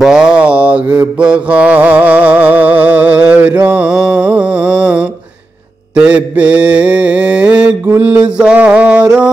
बाग बखारा ते बे गुलजारा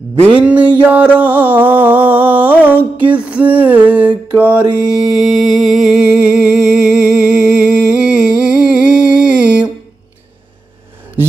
बिन यारा किस कारी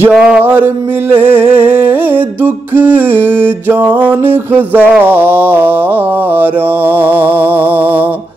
ਯਾਰ ਮਿਲੇ ਦੁੱਖ ਜਾਨ ਖਜ਼ਾਰਾਂ।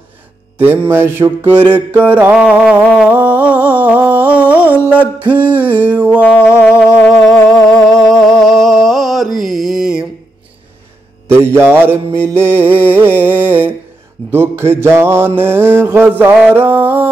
ਤੇ ਮੈਂ ਸ਼ੁਕਰ ਕਰਾਂ ਲੱਖ ਵਾਰੀ। ਤੇ ਯਾਰ ਮਿਲੇ ਦੁੱਖ ਜਾਨ ਖਜ਼ਾਰਾਂ।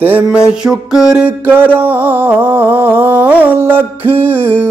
ਤੇ ਮੈਂ ਸ਼ੁਕਰ ਕਰਾਂ ਲੱਖ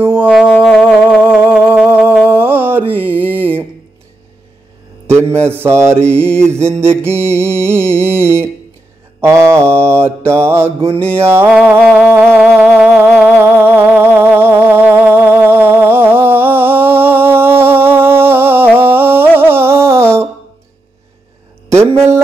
ਵਾਰੀ। ਤੇ ਮੈਂ ਸਾਰੀ ਜ਼ਿੰਦਗੀ ਆਟਾ ਗੁਨਿਆ।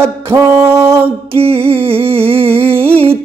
ਲੱਖਾਂ ਕੀ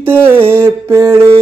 ਤੇ ਪੇੜੇ।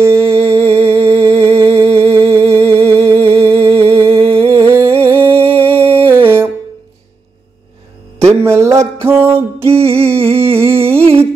ਤੇ ਮੈਂ ਲੱਖਾਂ ਕੀ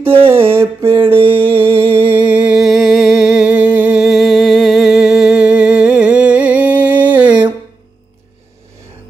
ਤੇ ਪੇੜੇ।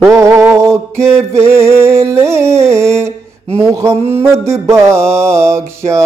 ਓ ਕੇ ਵੇਲੇ ਮੁਹੰਮਦ ਬਖਸ਼ਾ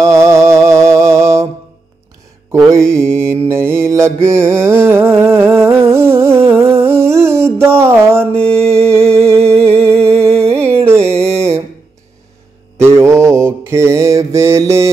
ਕੋਈ ਨਹੀਂ ਲੱਗਦਾ ਨੇੜੇ। ਤੇ ਔਖੇ ਵੇਲੇ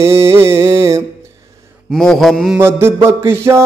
ਮੁਹੰਮਦ ਬਖਸ਼ਾ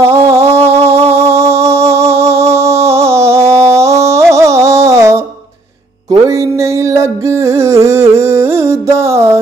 ਕੋਈ ਨਹੀਂ ਲੱਗਦਾ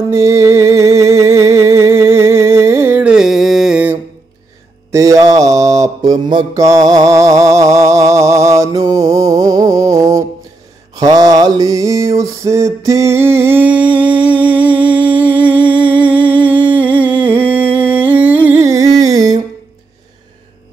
ਨੇੜੇ ਤੇ ਆਪ ਮਕਾਨੋ ਖਾਲੀ ਉਸ ਥੀ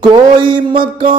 ਕੋਈ ਮਕਾਨ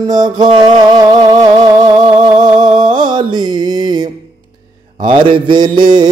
ਨ ਹਰ ਵੇਲੇ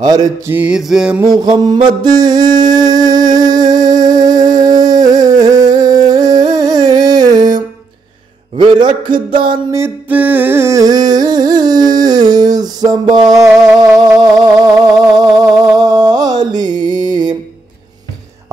ਹਰ ਚੀਜ਼ ਮੁਹੰਮਦ। ਵੇ ਰੱਖਦਾ ਨਿਤ ਸੰਭਾਲੀ।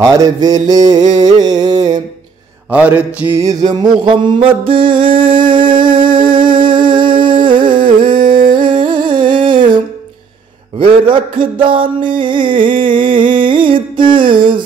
ਹਰ ਵੇਲੇ ਹਰ ਚੀਜ਼ ਮੁਹੰਮਦ। ਵੇ ਰੱਖਦਾ ਨੀਤ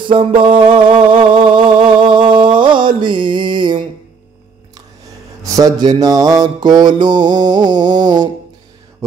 ਸੰਭਾਲੀ। ਸਜਣਾ ਕੋਲੋਂ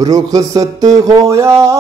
ਰੁਖਸਤ ਹੋਇਆ।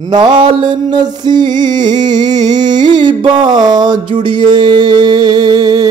ਨਾਲ ਨਸੀਬਾਂ ਜੁੜੀਏ।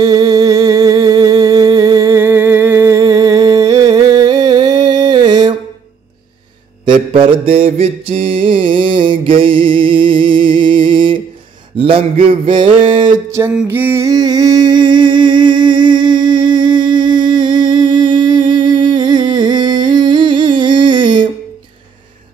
ਤੇ ਪਰਦੇ ਵਿੱਚ ਗਈ। ਲੰਘ ਵੇ ਚੰਗੀ।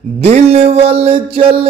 ਦਿਲ ਵੱਲ ਚੱਲ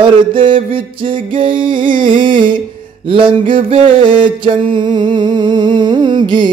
ਪਰਦੇ ਵਿੱਚ ਗਈ, ਲੰਘ ਵੇ ਚੰਗੀ।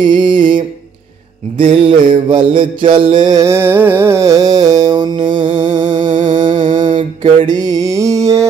ਦਿਲ ਵੱਲ ਚਲ ਉਨ ਕੜੀਏ।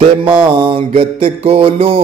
ਤੇ ਮੰਗਤ ਕੋਲੋਂ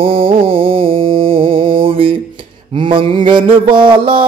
ਵੀ ਮੰਗਨ ਵਾਲਾ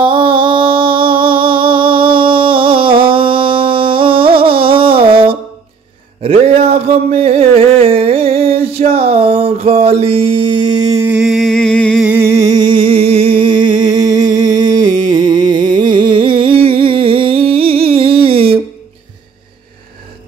ਰਿਆ ਹਮੇਸ਼ਾ ਖਾਲੀ।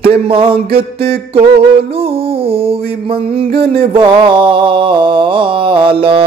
ਤੇ ਮੰਗਤ ਕੋਲੂ ਵੀ ਮੰਗਨ ਵਾਲਾ।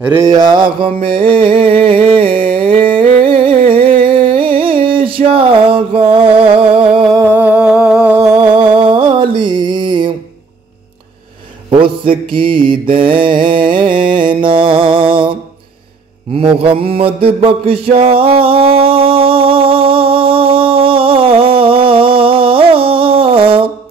ਰਿਆ ਹਮੇਸ਼ਾ ਖਾਲੀ ਉਸ ਕੀ ਦੇਨਾ ਮੁਹੰਮਦ ਬਖਸ਼ਾ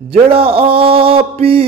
ਜਿਹੜਾ ਆਪੀ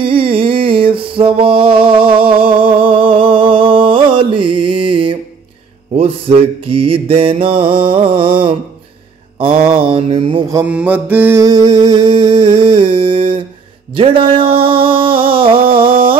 ਸਵਾਲੀ ਉਸ ਕੀ ਦੇਨਾ ਆਨ ਮੁਹੰਮਦ ਜਿਹੜਾ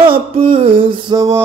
ਆਪ ਸਵਾਲੀ